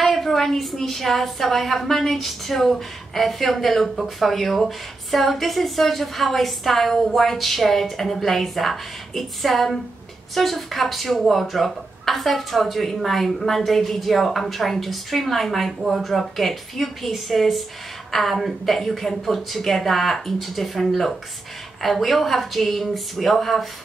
Hi everyone, it's Nisha. So I have managed to uh, film the lookbook for you. So this is sort of how I style white shirt and a blazer. It's um, sort of capsule wardrobe. As I've told you in my Monday video, I'm trying to streamline my wardrobe, get few pieces um, that you can put together into different looks. Uh, we all have jeans, we all have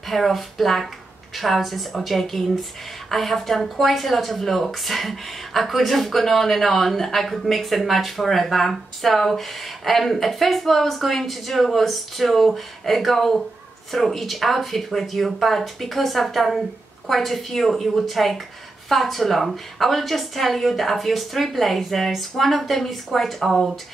pair of black trousers or jeggings. I have done quite a lot of looks. I could have gone on and on. I could mix and match forever. So um, at first what I was going to do was to uh, go through each outfit with you but because I've done quite a few it would take far too long. I will just tell you that I've used three blazers. One of them is quite old.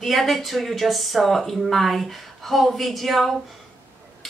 The other two you just saw in my haul video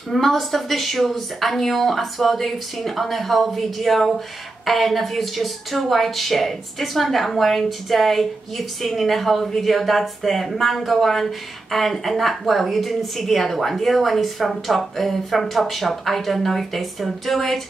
most of the shoes are new as well that you've seen on the haul video and I've used just two white shirts. This one that I'm wearing today, you've seen in a haul video, that's the mango one, and and that well, you didn't see the other one. The other one is from Top uh, from Topshop. I don't know if they still do it,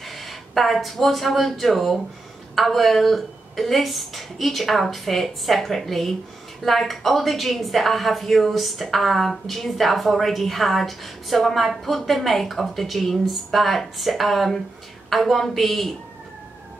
but what I will do, I will list each outfit separately like all the jeans that I have used are jeans that I've already had. So I might put the make of the jeans but um, I won't be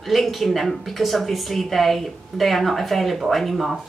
linking them because obviously they they are not available anymore.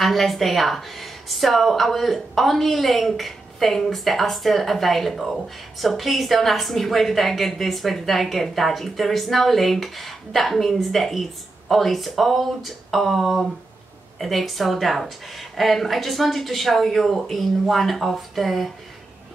Unless they are. So I will only link things that are still available. So please don't ask me where did I get this where did I get that. If there is no link that means that it's all it's old or they've sold out. Um, I just wanted to show you in one of the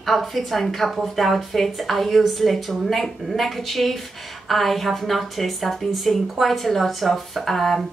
outfits and couple of the outfits. I use little ne neckerchief. I have noticed I've been seeing quite a lot of um,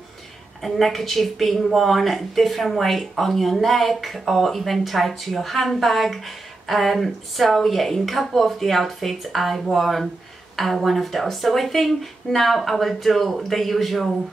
a neckerchief being worn different way on your neck or even tied to your handbag. Um, so yeah in couple of the outfits I worn uh, one of those. So I think now I will do the usual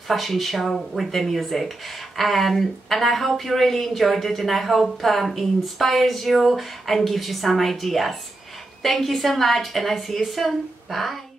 fashion show with the music um, and I hope you really enjoyed it and I hope um, it inspires you and gives you some ideas. Thank you so much and I see you soon. Bye.